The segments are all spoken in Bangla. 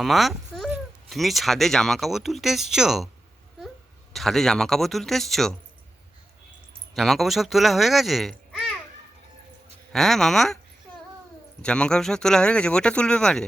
মামা, তুমি ছাদে জামা কাপড় তুলতে এসছো? ছাদে জামা কাপড় তুলতে এসছো? জামা কাপড় সব তোলা হয়ে গেছে? হ্যাঁ মামা জামা কাপড় সব তোলা হয়ে গেছে, ওটা তুলবে পারে।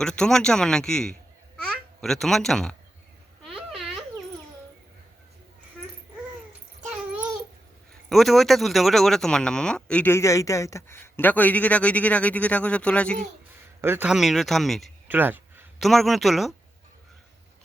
ওটা তোমার জামা নাকি? ওটা তোমার জামা? ওটা ওইটা তুলতে ওটা ওটা তোমার না মামা। এইটা এইটা এইটা এইটা। দেখো এইদিকে দেখো এইদিকে দেখো এইদিকে দেখো সব তোলা আছে কি? ওটা থাম্মির ওটা থাম্মির। চলে আস তোমার কোনো তোলো?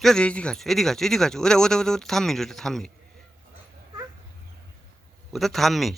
চলে আস, এইদিকে আছো এদিকে আছো এদিকে আছো। ওটা ওটা ওটা ওটা থাম্মির ওটা থাম্মির ওটা থাম্মির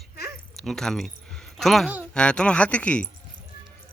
ও থাম্মির তোমার হ্যাঁ তোমার হাতে কি?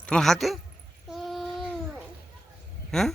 তোমার হাতে? হ্যাঁ?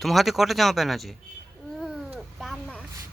তোমার হাতে কটা জামা প্যান্ট আছে?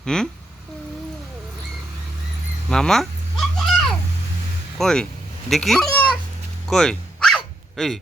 হুম? মামা? কই? দেখি? কই? এই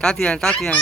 Tatiana, Tatiana.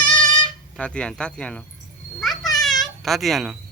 Tatiana, Tatiana. Tatiana.